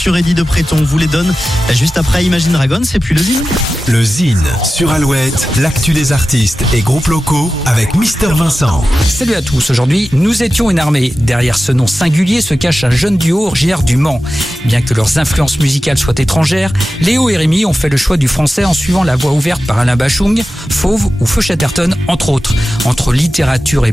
sur Eddie de Préton vous les donne juste après Imagine Dragon, c'est plus le zine. Le Zine sur Alouette, l'actu des artistes et groupes locaux avec Mister Vincent. Salut à tous, aujourd'hui nous étions une armée. Derrière ce nom singulier se cache un jeune duo originaire du Mans. Bien que leurs influences musicales soient étrangères, Léo et Rémi ont fait le choix du français en suivant la voie ouverte par Alain Bachung, Fauve ou Feu Chatterton, entre autres. Entre littérature et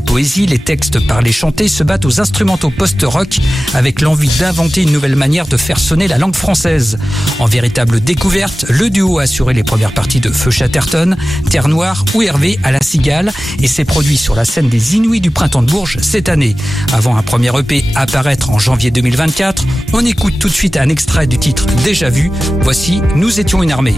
poésie, les textes parlés chantés se battent aux instrumentaux post-rock avec l'envie d'inventer une nouvelle manière de faire sonner la langue française. En véritable découverte, le duo a assuré les premières parties de Feu Chatterton, Terre Noire ou Hervé à la Cigale et s'est produit sur la scène des Inuits du Printemps de Bourges cette année. Avant un premier EP apparaître en janvier 2024, on écoute tout de suite un extrait du titre Déjà vu. Voici Nous étions une armée.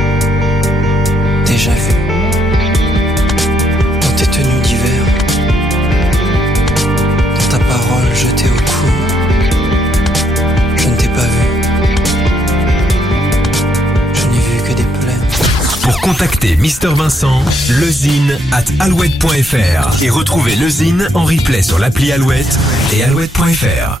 Contacter Mister Vincent, lezine at alouette.fr et retrouver lezine en replay sur l'appli Alouette et alouette.fr.